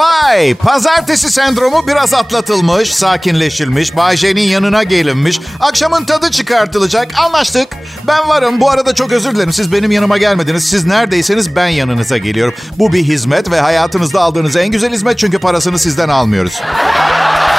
Vay! Pazartesi sendromu biraz atlatılmış, sakinleşilmiş, Bay yanına gelinmiş. Akşamın tadı çıkartılacak. Anlaştık. Ben varım. Bu arada çok özür dilerim. Siz benim yanıma gelmediniz. Siz neredeyseniz ben yanınıza geliyorum. Bu bir hizmet ve hayatınızda aldığınız en güzel hizmet çünkü parasını sizden almıyoruz.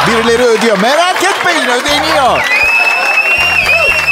Birileri ödüyor. Merak etmeyin ödeniyor.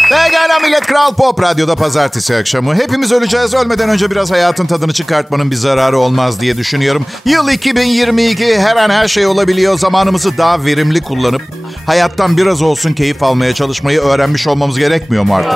Pekala millet Kral Pop Radyo'da pazartesi akşamı. Hepimiz öleceğiz. Ölmeden önce biraz hayatın tadını çıkartmanın bir zararı olmaz diye düşünüyorum. Yıl 2022 her an her şey olabiliyor. Zamanımızı daha verimli kullanıp hayattan biraz olsun keyif almaya çalışmayı öğrenmiş olmamız gerekmiyor mu artık?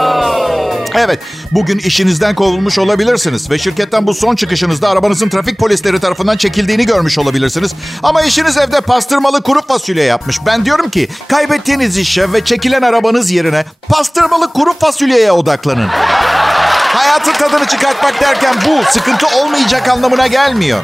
Evet, bugün işinizden kovulmuş olabilirsiniz ve şirketten bu son çıkışınızda arabanızın trafik polisleri tarafından çekildiğini görmüş olabilirsiniz. Ama işiniz evde pastırmalı kuru fasulye yapmış. Ben diyorum ki kaybettiğiniz işe ve çekilen arabanız yerine pastırmalı kuru fasulyeye odaklanın. Hayatın tadını çıkartmak derken bu sıkıntı olmayacak anlamına gelmiyor.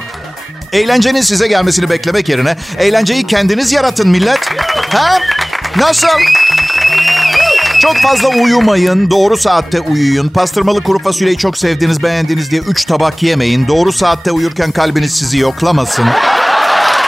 Eğlencenin size gelmesini beklemek yerine eğlenceyi kendiniz yaratın millet. Ha? Nasıl? Çok fazla uyumayın, doğru saatte uyuyun. Pastırmalı kuru fasulyeyi çok sevdiğiniz, beğendiğiniz diye 3 tabak yemeyin. Doğru saatte uyurken kalbiniz sizi yoklamasın.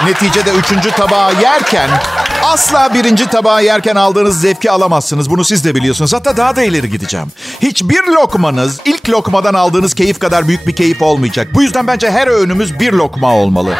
Neticede üçüncü tabağı yerken asla birinci tabağı yerken aldığınız zevki alamazsınız. Bunu siz de biliyorsunuz. Hatta daha da ileri gideceğim. Hiçbir lokmanız ilk lokmadan aldığınız keyif kadar büyük bir keyif olmayacak. Bu yüzden bence her öğünümüz bir lokma olmalı.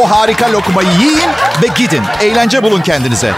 O harika lokmayı yiyin ve gidin. Eğlence bulun kendinize.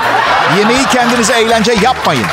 Yemeği kendinize eğlence yapmayın.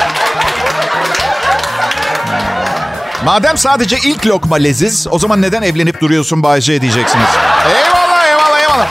Madem sadece ilk lokma leziz, o zaman neden evlenip duruyorsun Bayce diyeceksiniz. Eyvallah, eyvallah, eyvallah.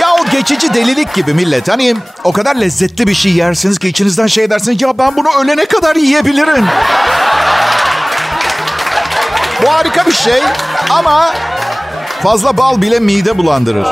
Ya o geçici delilik gibi millet. Hani o kadar lezzetli bir şey yersiniz ki içinizden şey dersiniz. Ya ben bunu ölene kadar yiyebilirim. Bu harika bir şey ama fazla bal bile mide bulandırır.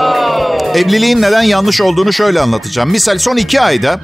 Evliliğin neden yanlış olduğunu şöyle anlatacağım. Misal son iki ayda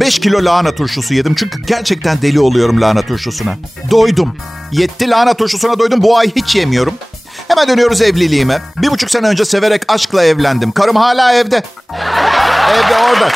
5 kilo lahana turşusu yedim. Çünkü gerçekten deli oluyorum lahana turşusuna. Doydum. Yetti lahana turşusuna doydum. Bu ay hiç yemiyorum. Hemen dönüyoruz evliliğime. Bir buçuk sene önce severek aşkla evlendim. Karım hala evde. Evde orada.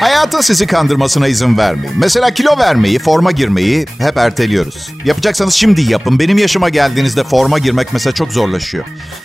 Hayatın sizi kandırmasına izin vermeyin. Mesela kilo vermeyi, forma girmeyi hep erteliyoruz. Yapacaksanız şimdi yapın. Benim yaşıma geldiğinizde forma girmek mesela çok zorlaşıyor.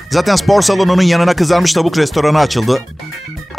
Zaten spor salonunun yanına kızarmış tavuk restoranı açıldı.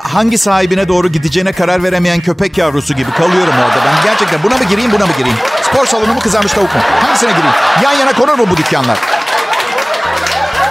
Hangi sahibine doğru gideceğine karar veremeyen köpek yavrusu gibi kalıyorum orada. Ben gerçekten buna mı gireyim buna mı gireyim? Spor salonu mu kızarmış tavuk mu? Hangisine gireyim? Yan yana konur mu bu dükkanlar?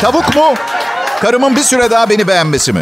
Tavuk mu? Karımın bir süre daha beni beğenmesi mi?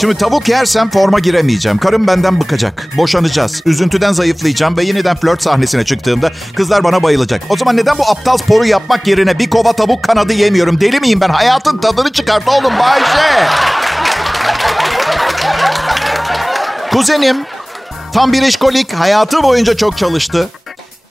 Şimdi tavuk yersem forma giremeyeceğim. Karım benden bıkacak. Boşanacağız. Üzüntüden zayıflayacağım ve yeniden flört sahnesine çıktığımda kızlar bana bayılacak. O zaman neden bu aptal sporu yapmak yerine bir kova tavuk kanadı yemiyorum? Deli miyim ben? Hayatın tadını çıkart oğlum Bayşe. Kuzenim tam bir işkolik. Hayatı boyunca çok çalıştı.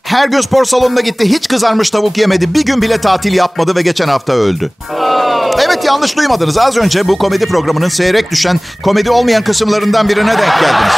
Her gün spor salonuna gitti. Hiç kızarmış tavuk yemedi. Bir gün bile tatil yapmadı ve geçen hafta öldü. Evet yanlış duymadınız. Az önce bu komedi programının seyrek düşen komedi olmayan kısımlarından birine denk geldiniz.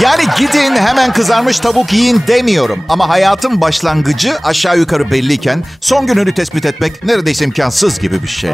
Yani gidin hemen kızarmış tavuk yiyin demiyorum. Ama hayatın başlangıcı aşağı yukarı belliyken son gününü tespit etmek neredeyse imkansız gibi bir şey.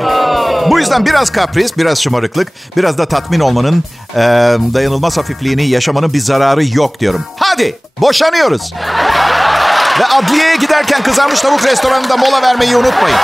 Bu yüzden biraz kapris, biraz şımarıklık, biraz da tatmin olmanın e, dayanılmaz hafifliğini yaşamanın bir zararı yok diyorum. Hadi boşanıyoruz. Ve adliyeye giderken kızarmış tavuk restoranında mola vermeyi unutmayın.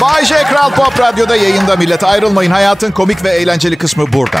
Bay J Kral Pop Radyo'da yayında millet. Ayrılmayın. Hayatın komik ve eğlenceli kısmı burada.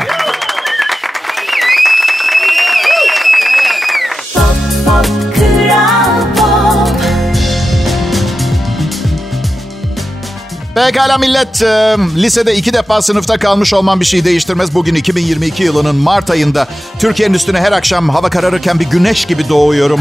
Pekala millet. E, lisede iki defa sınıfta kalmış olman bir şey değiştirmez. Bugün 2022 yılının Mart ayında Türkiye'nin üstüne her akşam hava kararırken bir güneş gibi doğuyorum.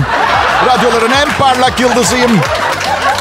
Radyoların en parlak yıldızıyım.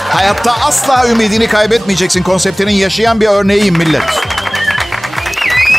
Hayatta asla ümidini kaybetmeyeceksin konseptinin yaşayan bir örneğiyim millet.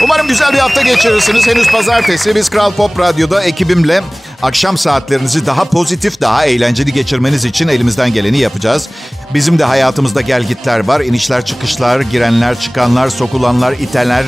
Umarım güzel bir hafta geçirirsiniz. Henüz pazartesi biz Kral Pop Radyo'da ekibimle akşam saatlerinizi daha pozitif, daha eğlenceli geçirmeniz için elimizden geleni yapacağız. Bizim de hayatımızda gelgitler var. İnişler, çıkışlar, girenler, çıkanlar, sokulanlar, iteler,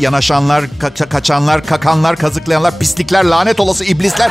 yanaşanlar, ka- kaçanlar, kakanlar, kazıklayanlar, pislikler, lanet olası iblisler.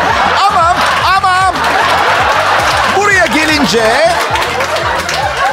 Aman, aman! Buraya gelince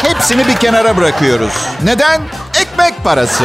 hepsini bir kenara bırakıyoruz. Neden? Ekmek parası.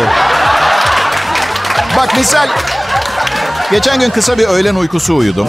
Bak misal geçen gün kısa bir öğlen uykusu uyudum.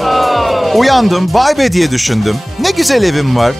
Uyandım, vay be diye düşündüm. Ne güzel evim var.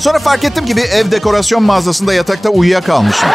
Sonra fark ettim ki bir ev dekorasyon mağazasında yatakta uyuyakalmışım.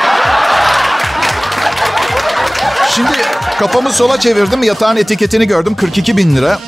Şimdi kafamı sola çevirdim, yatağın etiketini gördüm. 42 bin lira.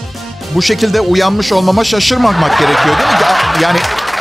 Bu şekilde uyanmış olmama şaşırmamak gerekiyor değil mi? Yani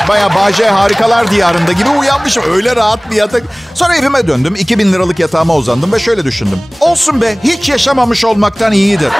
baya Bağcay Harikalar Diyarında gibi uyanmışım. Öyle rahat bir yatak. Sonra evime döndüm. 2000 liralık yatağıma uzandım ve şöyle düşündüm. Olsun be hiç yaşamamış olmaktan iyidir.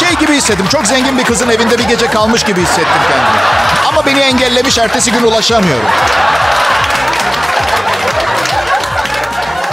Şey gibi hissettim. Çok zengin bir kızın evinde bir gece kalmış gibi hissettim kendimi. Ama beni engellemiş. Ertesi gün ulaşamıyorum.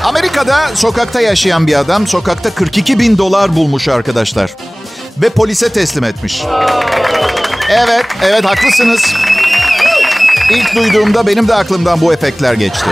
Amerika'da sokakta yaşayan bir adam sokakta 42 bin dolar bulmuş arkadaşlar. Ve polise teslim etmiş. Evet, evet haklısınız. İlk duyduğumda benim de aklımdan bu efektler geçti.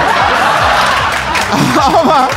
ama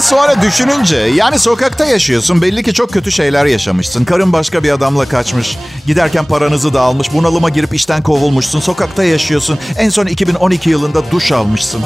sonra düşününce yani sokakta yaşıyorsun. Belli ki çok kötü şeyler yaşamışsın. Karın başka bir adamla kaçmış. Giderken paranızı da almış. Bunalıma girip işten kovulmuşsun. Sokakta yaşıyorsun. En son 2012 yılında duş almışsın.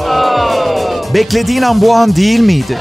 Beklediğin an bu an değil miydi?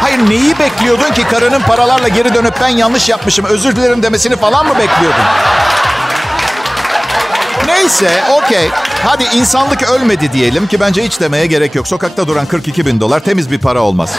Hayır neyi bekliyordun ki karının paralarla geri dönüp ben yanlış yapmışım özür dilerim demesini falan mı bekliyordun? Neyse okey. Hadi insanlık ölmedi diyelim ki bence hiç demeye gerek yok. Sokakta duran 42 bin dolar temiz bir para olmaz.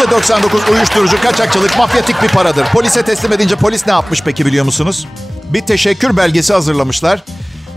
%99 uyuşturucu, kaçakçılık, mafyatik bir paradır. Polise teslim edince polis ne yapmış peki biliyor musunuz? Bir teşekkür belgesi hazırlamışlar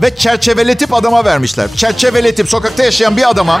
ve çerçeveletip adama vermişler. Çerçeveletip sokakta yaşayan bir adama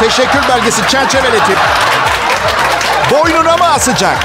teşekkür belgesi çerçeveletip boynuna mı asacak?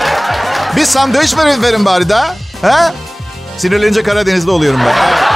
Bir sandviç verin verin bari daha. He? Sinirlenince Karadeniz'de oluyorum ben.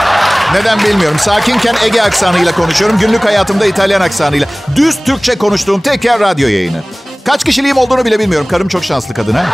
Neden bilmiyorum. Sakinken Ege aksanıyla konuşuyorum. Günlük hayatımda İtalyan aksanıyla. Düz Türkçe konuştuğum tek yer radyo yayını. Kaç kişiliğim olduğunu bile bilmiyorum. Karım çok şanslı kadın ha.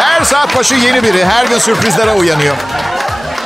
Her saat başı yeni biri. Her gün sürprizlere uyanıyor.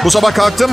Bu sabah kalktım.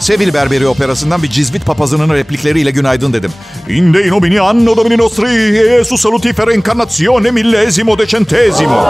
Sevil Berberi operasından bir cizvit papazının replikleriyle günaydın dedim. Inde inomini anno domini nostri Jesu salutifera incarnazione millesimo decentesimo.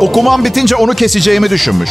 Okumam bitince onu keseceğimi düşünmüş.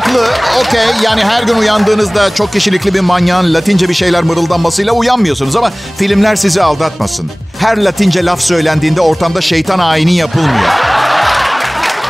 Haklı, okey. Yani her gün uyandığınızda çok kişilikli bir manyağın Latince bir şeyler mırıldanmasıyla uyanmıyorsunuz ama filmler sizi aldatmasın. Her Latince laf söylendiğinde ortamda şeytan ayini yapılmıyor.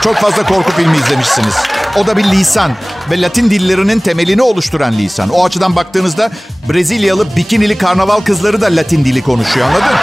Çok fazla korku filmi izlemişsiniz. O da bir lisan ve Latin dillerinin temelini oluşturan lisan. O açıdan baktığınızda Brezilyalı bikinili karnaval kızları da Latin dili konuşuyor anladın?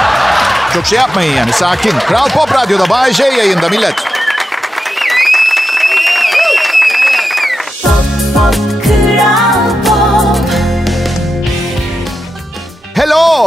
Çok şey yapmayın yani sakin. Kral Pop Radyo'da Bay J yayında millet.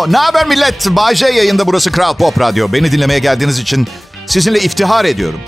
Hello, ne haber millet? Bay J yayında burası Kral Pop Radyo. Beni dinlemeye geldiğiniz için sizinle iftihar ediyorum.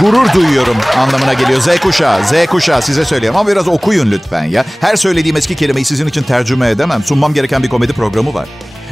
Gurur duyuyorum anlamına geliyor. Z kuşağı, Z kuşağı size söyleyeyim ama biraz okuyun lütfen ya. Her söylediğim eski kelimeyi sizin için tercüme edemem. Sunmam gereken bir komedi programı var.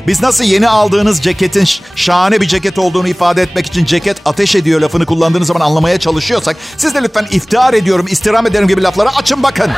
Biz nasıl yeni aldığınız ceketin şahane bir ceket olduğunu ifade etmek için ceket ateş ediyor lafını kullandığınız zaman anlamaya çalışıyorsak siz de lütfen iftihar ediyorum, istirham ederim gibi lafları açın bakın.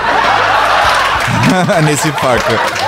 Nesip farkı.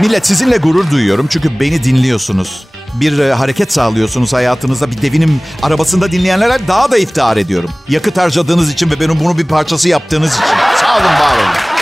Millet sizinle gurur duyuyorum çünkü beni dinliyorsunuz. Bir e, hareket sağlıyorsunuz hayatınızda. Bir devinim arabasında dinleyenlere daha da iftihar ediyorum. Yakıt harcadığınız için ve benim bunu bir parçası yaptığınız için. Sağ olun, var olun.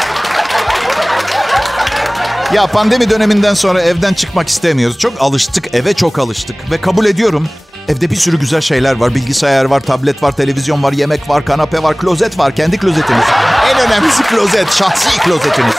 Ya pandemi döneminden sonra evden çıkmak istemiyoruz. Çok alıştık, eve çok alıştık. Ve kabul ediyorum. Evde bir sürü güzel şeyler var. Bilgisayar var, tablet var, televizyon var, yemek var, kanape var, klozet var. Kendi klozetiniz. En önemlisi klozet, şahsi klozetiniz.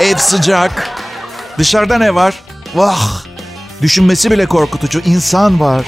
Ev sıcak. Dışarıda ne var? Vah! Düşünmesi bile korkutucu. İnsan var.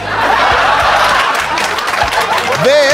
Ve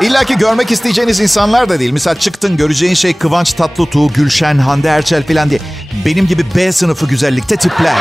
illa ki görmek isteyeceğiniz insanlar da değil. Misal çıktın göreceğin şey Kıvanç Tatlıtuğ, Gülşen, Hande Erçel falan diye. Benim gibi B sınıfı güzellikte tipler.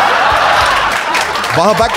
Bana bak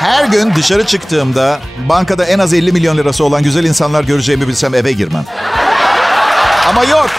her gün dışarı çıktığımda bankada en az 50 milyon lirası olan güzel insanlar göreceğimi bilsem eve girmem. Ama yok.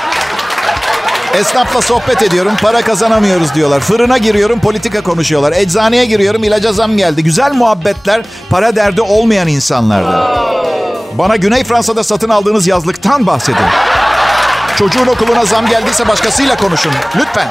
Esnafla sohbet ediyorum, para kazanamıyoruz diyorlar. Fırına giriyorum, politika konuşuyorlar. Eczaneye giriyorum, ilaca zam geldi. Güzel muhabbetler, para derdi olmayan insanlarda. Bana Güney Fransa'da satın aldığınız yazlıktan bahsedin. Çocuğun okuluna zam geldiyse başkasıyla konuşun. Lütfen.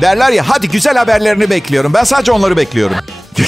Derler ya hadi güzel haberlerini bekliyorum. Ben sadece onları bekliyorum.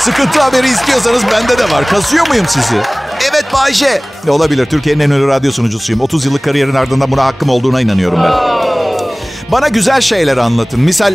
Sıkıntı haberi istiyorsanız bende de var. Kasıyor muyum sizi? Evet Bayce. Ne olabilir? Türkiye'nin en ünlü radyo sunucusuyum. 30 yıllık kariyerin ardından buna hakkım olduğuna inanıyorum ben. Bana güzel şeyler anlatın. Misal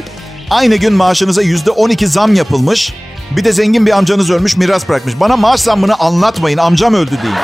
aynı gün maaşınıza yüzde 12 zam yapılmış. Bir de zengin bir amcanız ölmüş miras bırakmış. Bana maaş zammını anlatmayın. Amcam öldü deyin.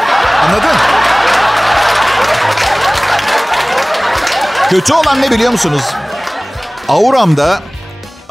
Anladın? Kötü olan ne biliyor musunuz? Auramda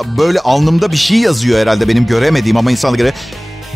böyle alnımda bir şey yazıyor herhalde benim göremediğim ama insanlara göre.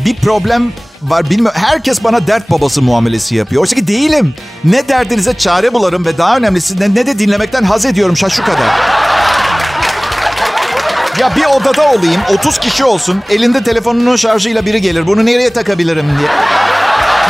Bir problem var bilmiyorum. Herkes bana dert babası muamelesi yapıyor. Oysa ki değilim. Ne derdinize çare bularım ve daha önemlisi ne, ne de dinlemekten haz ediyorum şu kadar. Ya bir odada olayım, 30 kişi olsun. Elinde telefonunun şarjıyla biri gelir. Bunu nereye takabilirim diye.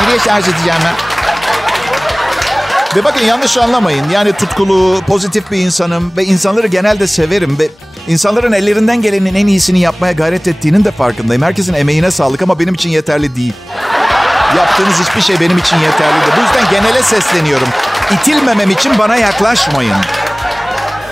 Nereye şarj edeceğim ben? Ve bakın yanlış anlamayın. Yani tutkulu, pozitif bir insanım ve insanları genelde severim ve insanların ellerinden gelenin en iyisini yapmaya gayret ettiğinin de farkındayım. Herkesin emeğine sağlık ama benim için yeterli değil. Yaptığınız hiçbir şey benim için yeterli değil. Bu yüzden genele sesleniyorum. İtilmemem için bana yaklaşmayın.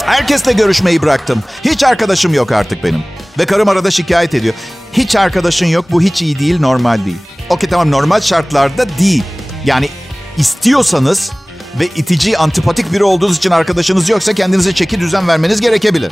Herkesle görüşmeyi bıraktım. Hiç arkadaşım yok artık benim. Ve karım arada şikayet ediyor. Hiç arkadaşın yok bu hiç iyi değil normal değil. Okey tamam normal şartlarda değil. Yani istiyorsanız ve itici, antipatik biri olduğunuz için arkadaşınız yoksa kendinize çeki düzen vermeniz gerekebilir.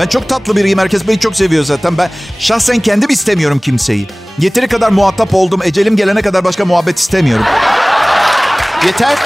Ben çok tatlı biriyim. Herkes beni çok seviyor zaten. Ben şahsen kendim istemiyorum kimseyi. Yeteri kadar muhatap oldum. Ecelim gelene kadar başka muhabbet istemiyorum. Yeter.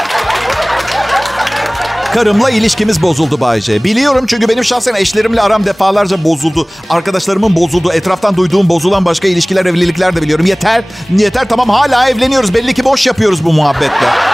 Karımla ilişkimiz bozuldu Bayce. Biliyorum çünkü benim şahsen eşlerimle aram defalarca bozuldu. Arkadaşlarımın bozuldu. Etraftan duyduğum bozulan başka ilişkiler, evlilikler de biliyorum. Yeter. Yeter tamam hala evleniyoruz. Belli ki boş yapıyoruz bu muhabbetle.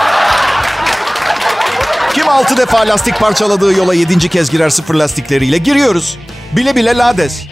Kim altı defa lastik parçaladığı yola yedinci kez girer sıfır lastikleriyle? Giriyoruz. Bile bile lades.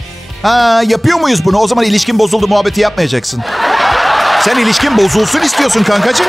Ha, yapıyor muyuz bunu? O zaman ilişkin bozuldu muhabbeti yapmayacaksın. Sen ilişkin bozulsun istiyorsun kankacığım.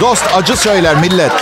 Dost acı söyler millet.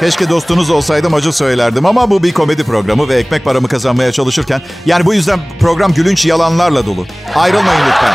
Keşke dostunuz olsaydım acı söylerdim ama bu bir komedi programı ve ekmek paramı kazanmaya çalışırken yani bu yüzden program gülünç yalanlarla dolu. Ayrılmayın lütfen.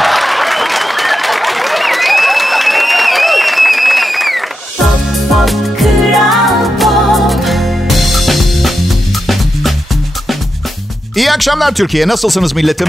İyi akşamlar Türkiye. Nasılsınız milletim?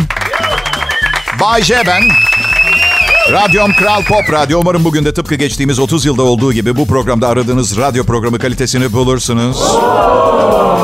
Bay J ben. Radyom Kral Pop Radyo. Umarım bugün de tıpkı geçtiğimiz 30 yılda olduğu gibi bu programda aradığınız radyo programı kalitesini bulursunuz.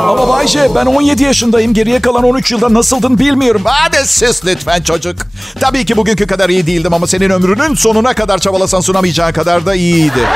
Ama Bay J ben 17 yaşındayım. Geriye kalan 13 yılda nasıldın bilmiyorum. Hadi sus lütfen çocuk. Tabii ki bugünkü kadar iyi değildim ama senin ömrünün sonuna kadar çabalasan sunamayacağın kadar da iyiydi.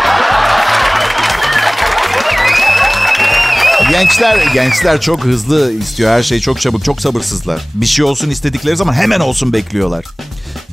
Gençler gençler çok hızlı istiyor her şey çok çabuk çok sabırsızlar. Bir şey olsun istedikleri zaman hemen olsun bekliyorlar.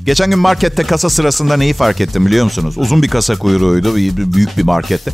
Geçen gün markette kasa sırasında neyi fark ettim biliyor musunuz? Uzun bir kasa kuyruğuydu büyük bir markette.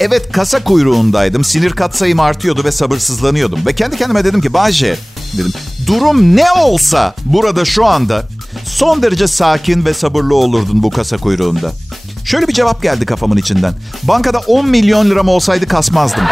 Evet kasa kuyruğundaydım. Sinir katsayım artıyordu ve sabırsızlanıyordum. Ve kendi kendime dedim ki Bahçe dedim. Durum ne olsa burada şu anda son derece sakin ve sabırlı olurdun bu kasa kuyruğunda. Şöyle bir cevap geldi kafamın içinden. Bankada 10 milyon liram olsaydı kasmazdım.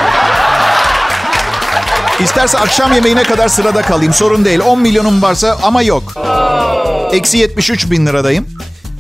İsterse akşam yemeğine kadar sırada kalayım. Sorun değil. 10 milyonum varsa ama yok. Eksi 73 bin liradayım.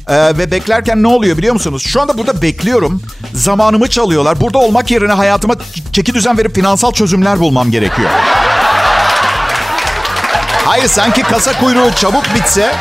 Ee, ve beklerken ne oluyor biliyor musunuz? Şu anda burada bekliyorum. Zamanımı çalıyorlar. Burada olmak yerine hayatıma çeki düzen verip finansal çözümler bulmam gerekiyor. Hayır sanki kasa kuyruğu çabuk bitse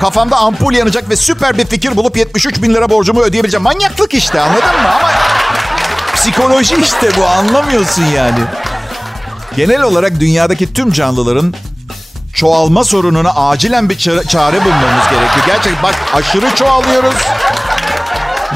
kafamda ampul yanacak ve süper bir fikir bulup 73 bin lira borcumu ödeyebileceğim. Manyaklık işte anladın mı? Ama psikoloji işte bu anlamıyorsun yani. Genel olarak dünyadaki tüm canlıların çoğalma sorununa acilen bir çare bulmamız gerekiyor. Gerçekten bak aşırı çoğalıyoruz.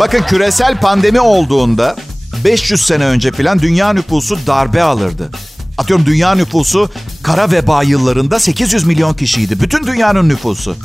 Bakın küresel pandemi olduğunda 500 sene önce falan dünya nüfusu darbe alırdı. Atıyorum dünya nüfusu kara veba yıllarında 800 milyon kişiydi. Bütün dünyanın nüfusu.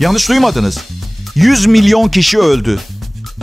Yanlış duymadınız. 100 milyon kişi öldü.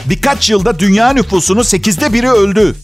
Birkaç yılda dünya nüfusunun 8'de biri öldü.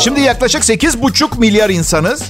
Şimdi yaklaşık 8,5 milyar insanız.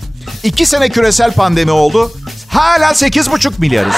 2 sene küresel pandemi oldu. Hala 8,5 milyarız.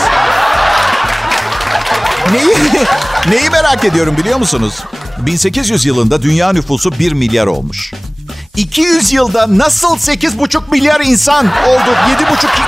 Neyi, neyi merak ediyorum biliyor musunuz? 1800 yılında dünya nüfusu 1 milyar olmuş. 200 yılda nasıl 8,5 milyar insan olduk?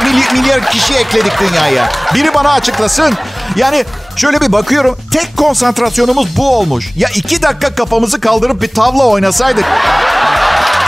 7,5 milyar kişi ekledik dünyaya. Biri bana açıklasın. Yani şöyle bir bakıyorum. Tek konsantrasyonumuz bu olmuş. Ya iki dakika kafamızı kaldırıp bir tavla oynasaydık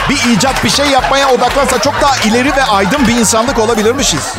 bir icat bir şey yapmaya odaklansa çok daha ileri ve aydın bir insanlık olabilirmişiz.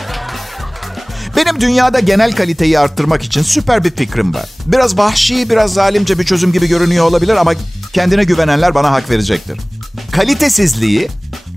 Benim dünyada genel kaliteyi arttırmak için süper bir fikrim var. Biraz vahşi, biraz zalimce bir çözüm gibi görünüyor olabilir ama kendine güvenenler bana hak verecektir. Kalitesizliği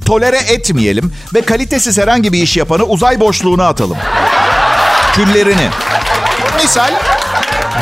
tolere etmeyelim ve kalitesiz herhangi bir iş yapanı uzay boşluğuna atalım. Küllerini. Misal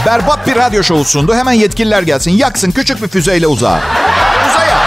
berbat bir radyo şovu sundu. Hemen yetkililer gelsin. Yaksın küçük bir füzeyle uzağa. Uzaya.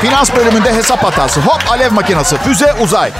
Finans bölümünde hesap hatası. Hop alev makinesi. Füze uzay.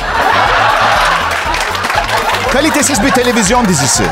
Kalitesiz bir televizyon dizisi.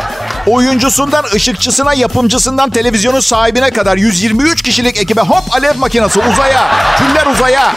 Oyuncusundan ışıkçısına, yapımcısından televizyonun sahibine kadar 123 kişilik ekibe hop alev makinesi uzaya. Küller uzaya.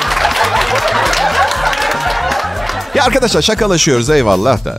Ya arkadaşlar şakalaşıyoruz eyvallah da.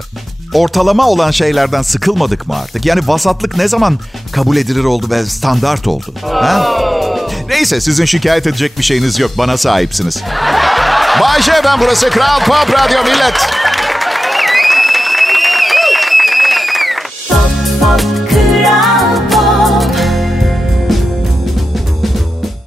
Ortalama olan şeylerden sıkılmadık mı artık? Yani vasatlık ne zaman kabul edilir oldu ve standart oldu? Ha? Neyse sizin şikayet edecek bir şeyiniz yok. Bana sahipsiniz. Bayşe ben burası Kral Pop Radyo Millet.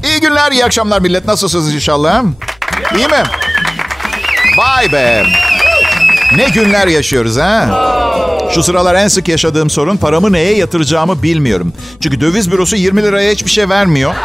İyi günler, iyi akşamlar millet. Nasılsınız inşallah? İyi mi? Vay be. Ne günler yaşıyoruz ha? Şu sıralar en sık yaşadığım sorun paramı neye yatıracağımı bilmiyorum. Çünkü döviz bürosu 20 liraya hiçbir şey vermiyor.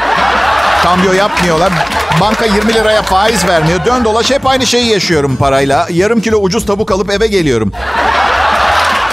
Kambiyo yapmıyorlar. Banka 20 liraya faiz vermiyor. Dön dolaş hep aynı şeyi yaşıyorum parayla. Yarım kilo ucuz tavuk alıp eve geliyorum.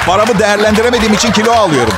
Paramı değerlendiremediğim için kilo alıyorum.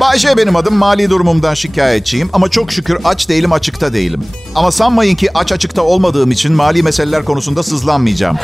Bayşe benim adım. Mali durumumdan şikayetçiyim. Ama çok şükür aç değilim, açıkta değilim. Ama sanmayın ki aç açıkta olmadığım için mali meseleler konusunda sızlanmayacağım.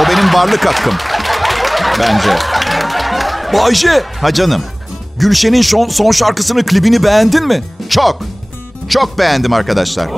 O benim varlık hakkım. Bence. Bayşe, Ha canım. Gülşen'in son, son şarkısını, klibini beğendin mi? Çok. Çok beğendim arkadaşlar.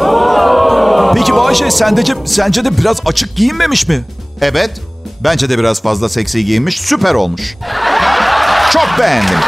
Peki Bayşe, sence, sence de biraz açık giyinmemiş mi? Evet. Bence de biraz fazla seksi giyinmiş. Süper olmuş. Çok beğendim.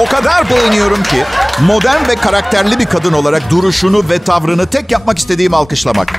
O kadar beğeniyorum ki modern ve karakterli bir kadın olarak duruşunu ve tavrını tek yapmak istediğim alkışlamak.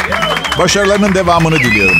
Başarılarının devamını diliyorum.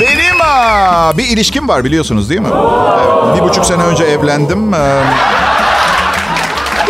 Benim aa, bir ilişkim var biliyorsunuz değil mi? Evet, bir buçuk sene önce evlendim. Ee,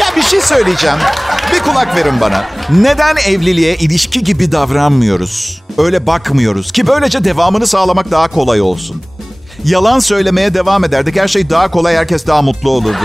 Ya bir şey söyleyeceğim. Bir kulak verin bana. Neden evliliğe ilişki gibi davranmıyoruz? Öyle bakmıyoruz ki böylece devamını sağlamak daha kolay olsun. Yalan söylemeye devam ederdik. Her şey daha kolay, herkes daha mutlu olurdu.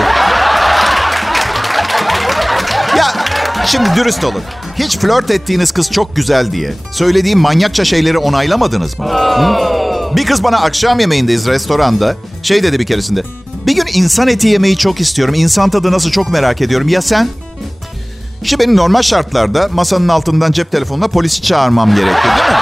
Şimdi dürüst olun. Hiç flört ettiğiniz kız çok güzel diye söylediğim manyakça şeyleri onaylamadınız mı? Hı? Bir kız bana akşam yemeğindeyiz restoranda. Şey dedi bir keresinde. Bir gün insan eti yemeyi çok istiyorum. İnsan tadı nasıl çok merak ediyorum. Ya sen? İşte benim normal şartlarda masanın altından cep telefonuna polisi çağırmam gerekti değil mi?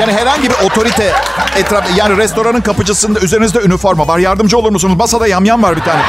Yani herhangi bir otorite etraf yani restoranın kapıcısında üzerinizde üniforma var. Yardımcı olur musunuz? Masada yamyam var bir tane.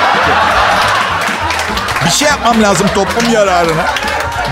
Bir şey yapmam lazım toplum yararına.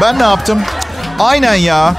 Ben ne yaptım? Aynen ya.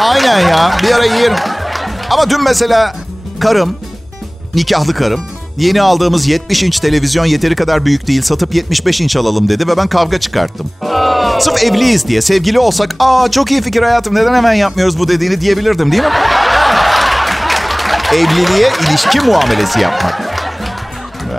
Aynen ya. Bir ara yerim. Ama dün mesela karım, nikahlı karım, yeni aldığımız 70 inç televizyon yeteri kadar büyük değil, satıp 75 inç alalım dedi ve ben kavga çıkarttım. Sırf evliyiz diye, sevgili olsak, aa çok iyi fikir hayatım, neden hemen yapmıyoruz bu dediğini diyebilirdim değil mi? Evliliğe ilişki muamelesi yapmak.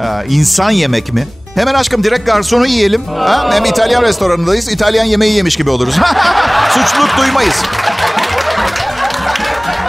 Aa, insan yemek mi? Hemen aşkım direkt garsonu yiyelim. Ha? Hem İtalyan restoranındayız. İtalyan yemeği yemiş gibi oluruz. Suçluluk duymayız.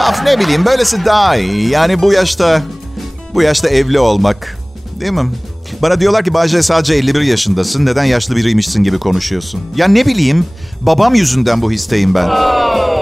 Af ne bileyim böylesi daha iyi. Yani bu yaşta bu yaşta evli olmak. Değil mi? Bana diyorlar ki Bahçe sadece 51 yaşındasın. Neden yaşlı biriymişsin gibi konuşuyorsun. Ya ne bileyim babam yüzünden bu histeyim ben.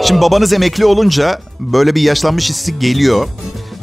Şimdi babanız emekli olunca böyle bir yaşlanmış hissi geliyor.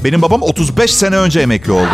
Benim babam 35 sene önce emekli oldu.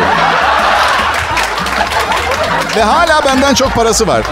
Ve hala benden çok parası var.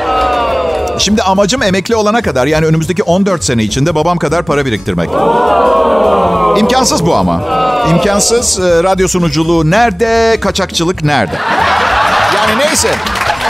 Şimdi amacım emekli olana kadar yani önümüzdeki 14 sene içinde babam kadar para biriktirmek. İmkansız bu ama. İmkansız. Ee, radyo sunuculuğu nerede? Kaçakçılık nerede? Yani neyse.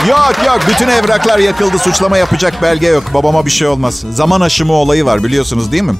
Yok yok bütün evraklar yakıldı. Suçlama yapacak belge yok. Babama bir şey olmaz. Zaman aşımı olayı var biliyorsunuz değil mi?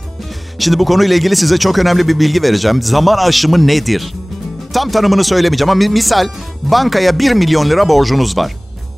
Şimdi bu konuyla ilgili size çok önemli bir bilgi vereceğim. Zaman aşımı nedir? Tam tanımını söylemeyeceğim ama misal bankaya 1 milyon lira borcunuz var.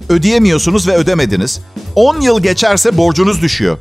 Ödeyemiyorsunuz ve ödemediniz. 10 yıl geçerse borcunuz düşüyor.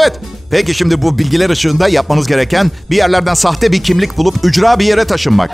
Evet. Peki şimdi bu bilgiler ışığında yapmanız gereken bir yerlerden sahte bir kimlik bulup ücra bir yere taşınmak.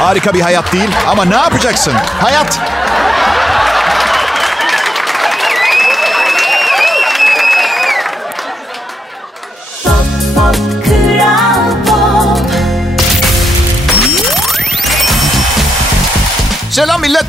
Harika bir hayat değil ama ne yapacaksın? Hayat.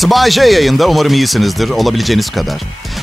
Selam millet. Bay J yayında. Umarım iyisinizdir. Olabileceğiniz kadar.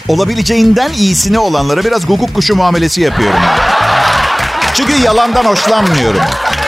Olabileceğinden iyisini olanlara biraz guguk kuşu muamelesi yapıyorum. Çünkü yalandan hoşlanmıyorum.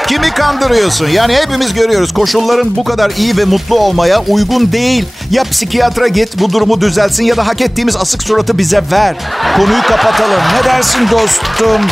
Kimi kandırıyorsun? Yani hepimiz görüyoruz. Koşulların bu kadar iyi ve mutlu olmaya uygun değil. Ya psikiyatra git bu durumu düzelsin ya da hak ettiğimiz asık suratı bize ver. Konuyu kapatalım. Ne dersin dostum?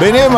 Benim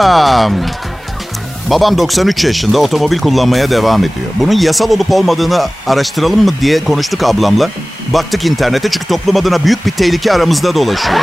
babam 93 yaşında otomobil kullanmaya devam ediyor. Bunun yasal olup olmadığını araştıralım mı diye konuştuk ablamla. Baktık internete çünkü toplum adına büyük bir tehlike aramızda dolaşıyor.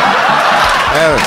Evet.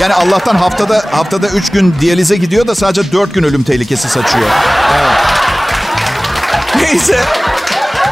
Yani Allah'tan haftada haftada 3 gün diyalize gidiyor da sadece 4 gün ölüm tehlikesi saçıyor. Evet. Neyse.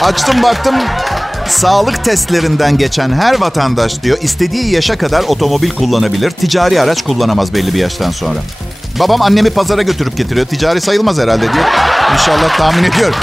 Açtım baktım Sağlık testlerinden geçen her vatandaş diyor istediği yaşa kadar otomobil kullanabilir. Ticari araç kullanamaz belli bir yaştan sonra. Babam annemi pazara götürüp getiriyor. Ticari sayılmaz herhalde diye. İnşallah tahmin ediyorum.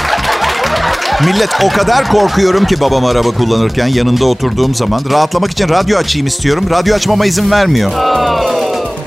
Millet o kadar korkuyorum ki babam araba kullanırken yanında oturduğum zaman rahatlamak için radyo açayım istiyorum. Radyo açmama izin vermiyor.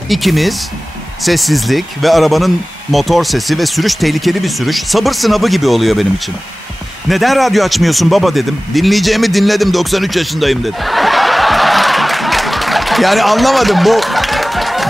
İkimiz sessizlik ve arabanın motor sesi ve sürüş tehlikeli bir sürüş. Sabır sınavı gibi oluyor benim için. Neden radyo açmıyorsun baba dedim. Dinleyeceğimi dinledim 93 yaşındayım dedi. Yani anlamadım bu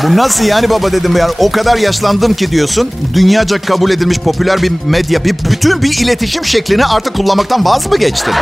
bu nasıl yani baba dedim yani o kadar yaşlandım ki diyorsun. Dünyaca kabul edilmiş popüler bir medya, bir bütün bir iletişim şeklini artık kullanmaktan vaz mı geçtin?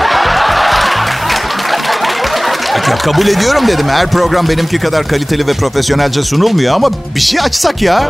Ya kabul ediyorum dedim. Her program benimki kadar kaliteli ve profesyonelce sunulmuyor ama bir şey açsak ya.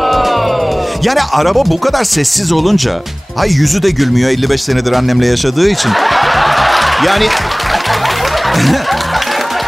Yani araba bu kadar sessiz olunca, hay yüzü de gülmüyor 55 senedir annemle yaşadığı için. Yani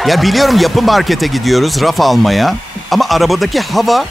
ya biliyorum yapı markete gidiyoruz raf almaya ama arabadaki hava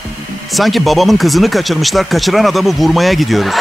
sanki babamın kızını kaçırmışlar, kaçıran adamı vurmaya gidiyoruz.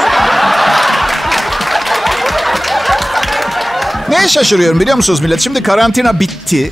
Neye şaşırıyorum biliyor musunuz millet? Şimdi karantina bitti.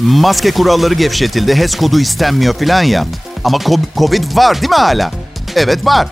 Maske kuralları gevşetildi. HES kodu istenmiyor falan ya. Ama Covid var değil mi hala? Evet var.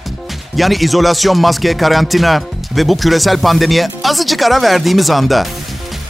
Yani izolasyon, maske, karantina ve bu küresel pandemiye azıcık ara verdiğimiz anda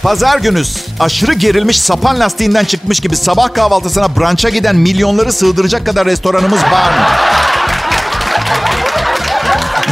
Pazar günü aşırı gerilmiş sapan lastiğinden çıkmış gibi sabah kahvaltısına brança giden milyonları sığdıracak kadar restoranımız var mı?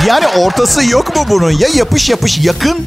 Yani ortası yok mu bunun? Ya yapış yapış yakın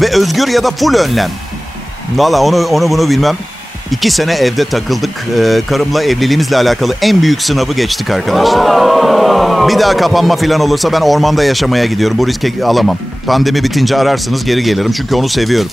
ve özgür ya da full önlem. Valla onu, onu bunu bilmem. İki sene evde takıldık. Ee, karımla evliliğimizle alakalı en büyük sınavı geçtik arkadaşlar. Bir daha kapanma falan olursa ben ormanda yaşamaya gidiyorum. Bu riski alamam. Pandemi bitince ararsınız geri gelirim. Çünkü onu seviyorum.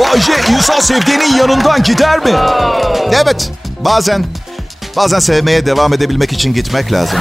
Bayce insan sevdiğinin yanından gider mi? Evet. Bazen. Bazen sevmeye devam edebilmek için gitmek lazım.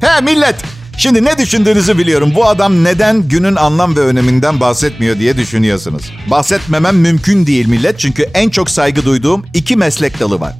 He millet. Şimdi ne düşündüğünüzü biliyorum. Bu adam neden günün anlam ve öneminden bahsetmiyor diye düşünüyorsunuz. Bahsetmemem mümkün değil millet. Çünkü en çok saygı duyduğum iki meslek dalı var.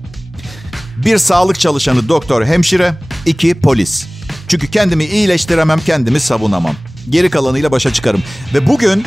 Bir sağlık çalışanı doktor, hemşire. iki polis. Çünkü kendimi iyileştiremem, kendimi savunamam. Geri kalanıyla başa çıkarım. Ve bugün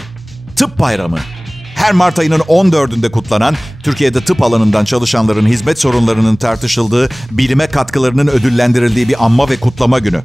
tıp bayramı. Her Mart ayının 14'ünde kutlanan, Türkiye'de tıp alanından çalışanların hizmet sorunlarının tartışıldığı, bilime katkılarının ödüllendirildiği bir anma ve kutlama günü.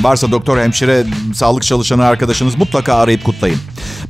Varsa doktor, hemşire, sağlık çalışanı arkadaşınız mutlaka arayıp kutlayın.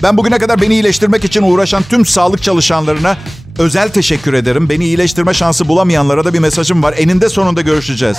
Ben bugüne kadar beni iyileştirmek için uğraşan tüm sağlık çalışanlarına özel teşekkür ederim. Beni iyileştirme şansı bulamayanlara da bir mesajım var. Eninde sonunda görüşeceğiz.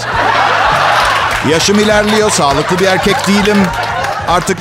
Yaşım ilerliyor, sağlıklı bir erkek değilim. Artık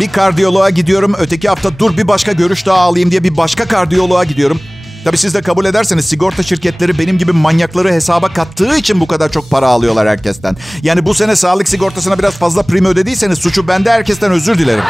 bir kardiyoloğa gidiyorum. Öteki hafta dur bir başka görüş daha alayım diye bir başka kardiyoloğa gidiyorum. Tabii siz de kabul ederseniz sigorta şirketleri benim gibi manyakları hesaba kattığı için bu kadar çok para alıyorlar herkesten. Yani bu sene sağlık sigortasına biraz fazla prim ödediyseniz suçu bende herkesten özür dilerim.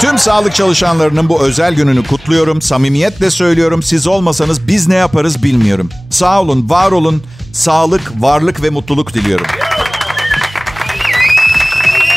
Tüm sağlık çalışanlarının bu özel gününü kutluyorum. Samimiyetle söylüyorum. Siz olmasanız biz ne yaparız bilmiyorum. Sağ olun, var olun. Sağlık, varlık ve mutluluk diliyorum.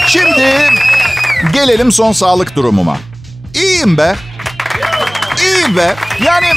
Şimdi gelelim son sağlık durumuma. İyiyim be. İyiyim be. Yani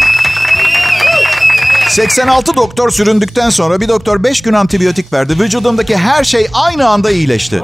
86 doktor süründükten sonra bir doktor 5 gün antibiyotik verdi. Vücudumdaki her şey aynı anda iyileşti.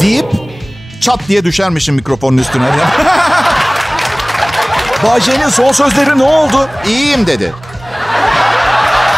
Deyip çat diye düşermişim mikrofonun üstüne. Bayce'nin son sözleri ne oldu? İyiyim dedi.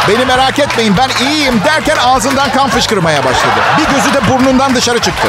Beni merak etmeyin ben iyiyim derken ağzından kan fışkırmaya başladı. Bir gözü de burnundan dışarı çıktı.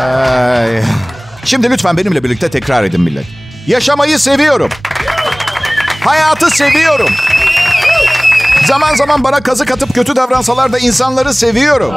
Ay. Şimdi lütfen benimle birlikte tekrar edin millet. Yaşamayı seviyorum. Hayatı seviyorum. Zaman zaman bana kazık atıp kötü davransalar da insanları seviyorum.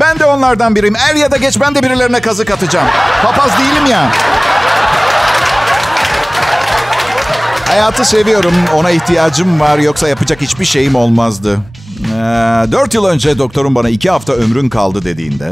Ben de onlardan biriyim. Er ya da geç ben de birilerine kazık atacağım. Papaz değilim ya. Hayatı seviyorum. Ona ihtiyacım var. Yoksa yapacak hiçbir şeyim olmazdı. Ee, yıl önce doktorum bana iki hafta ömrün kaldı dediğinde...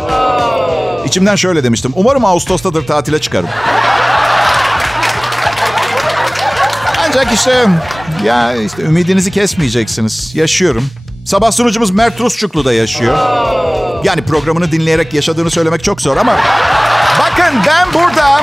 içimden şöyle demiştim. Umarım Ağustos'tadır tatile çıkarım. Ancak işte... Ya işte ümidinizi kesmeyeceksiniz. Yaşıyorum. Sabah sunucumuz Mert Rusçuklu da yaşıyor. Yani programını dinleyerek yaşadığını söylemek çok zor ama... Bakın ben burada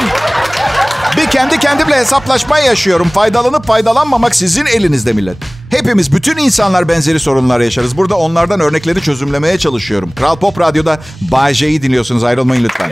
bir kendi kendimle hesaplaşma yaşıyorum. Faydalanıp faydalanmamak sizin elinizde millet. Hepimiz, bütün insanlar benzeri sorunlar yaşarız. Burada onlardan örnekleri çözümlemeye çalışıyorum. Kral Pop Radyo'da Bay J'yi dinliyorsunuz. Ayrılmayın lütfen.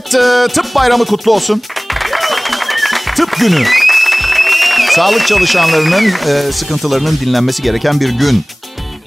Millet. Ee, Tıp bayramı kutlu olsun. Tıp günü. Sağlık çalışanlarının e, sıkıntılarının dinlenmesi gereken bir gün.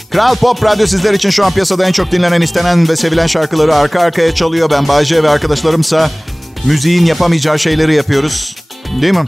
Kral Pop Radyo sizler için şu an piyasada en çok dinlenen, istenen ve sevilen şarkıları arka arkaya çalıyor. Ben Bayce ve arkadaşlarımsa müziğin yapamayacağı şeyleri yapıyoruz. Değil mi?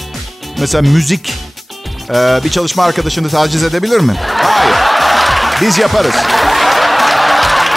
Mesela müzik e, bir çalışma arkadaşını taciz edebilir mi? Hayır. Biz yaparız.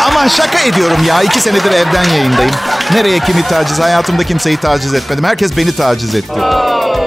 Aman şaka ediyorum ya. İki senedir evden yayındayım. Nereye kimi taciz? Hayatımda kimseyi taciz etmedim. Herkes beni taciz etti.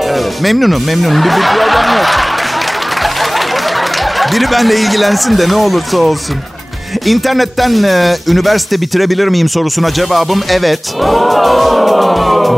Evet. Memnunum, memnunum. Bir, bir problem yok. Biri benimle ilgilensin de ne olursa olsun. İnternetten e, üniversite bitirebilir miyim sorusuna cevabım evet.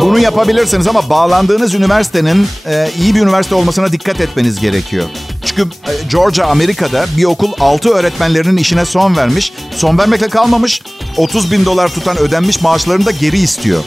Bunu yapabilirsiniz ama bağlandığınız üniversitenin e, iyi bir üniversite olmasına dikkat etmeniz gerekiyor. Çünkü e, Georgia Amerika'da bir okul 6 öğretmenlerinin işine son vermiş. Son vermekle kalmamış. 30 bin dolar tutan ödenmiş maaşlarını da geri istiyor.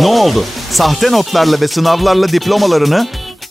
Ne oldu? Sahte notlarla ve sınavlarla diplomalarını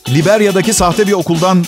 Liberya'daki sahte bir okuldan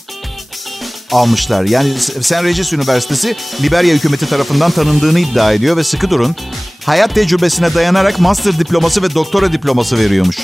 almışlar. Yani St. Regis Üniversitesi Liberya hükümeti tarafından tanındığını iddia ediyor ve sıkı durun. Hayat tecrübesine dayanarak master diploması ve doktora diploması veriyormuş.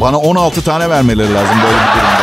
Bana 16 tane vermeleri lazım böyle bir durumda.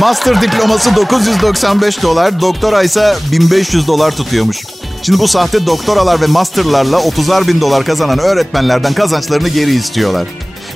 Master diploması 995 dolar, doktora ise 1500 dolar tutuyormuş. Şimdi bu sahte doktoralar ve masterlarla 30'ar bin dolar kazanan öğretmenlerden kazançlarını geri istiyorlar.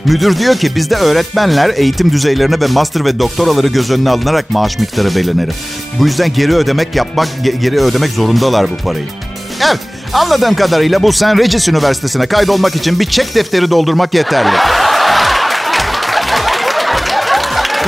Müdür diyor ki bizde öğretmenler eğitim düzeylerine ve master ve doktoraları göz önüne alınarak maaş miktarı belirlenir. Bu yüzden geri ödemek yapmak, ge- geri ödemek zorundalar bu parayı. Evet, anladığım kadarıyla bu St. Regis Üniversitesi'ne kaydolmak için bir çek defteri doldurmak yeterli.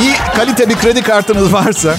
İyi kalite bir kredi kartınız varsa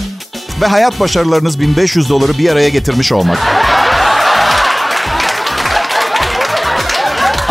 ve hayat başarılarınız 1500 doları bir araya getirmiş olmak.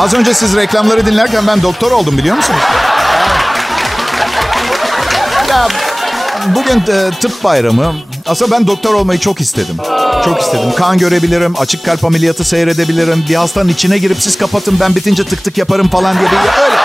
Az önce siz reklamları dinlerken ben doktor oldum biliyor musunuz? Ya bugün e, tıp bayramı. Aslında ben doktor olmayı çok istedim. Çok istedim. Kan görebilirim, açık kalp ameliyatı seyredebilirim. Bir hastanın içine girip siz kapatın ben bitince tık tık yaparım falan diye. Bir, öyle.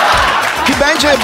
Ki bence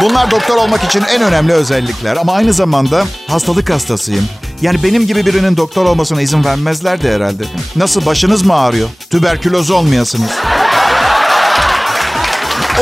bunlar doktor olmak için en önemli özellikler. Ama aynı zamanda hastalık hastasıyım. Yani benim gibi birinin doktor olmasına izin vermezlerdi herhalde. Nasıl başınız mı ağrıyor? Tüberküloz olmayasınız.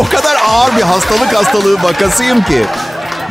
O kadar ağır bir hastalık hastalığı vakasıyım ki.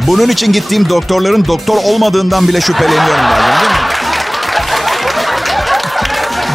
Bunun için gittiğim doktorların doktor olmadığından bile şüpheleniyorum bazen değil mi?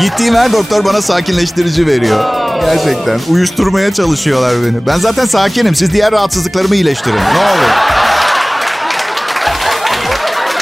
Gittiğim her doktor bana sakinleştirici veriyor. Gerçekten. Uyuşturmaya çalışıyorlar beni. Ben zaten sakinim. Siz diğer rahatsızlıklarımı iyileştirin. Ne olur.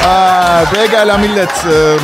Aa, pekala millet. Ee,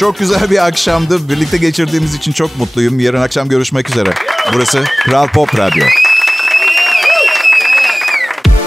Çok güzel bir akşamdı. Birlikte geçirdiğimiz için çok mutluyum. Yarın akşam görüşmek üzere. Burası Kral Pop Radyo.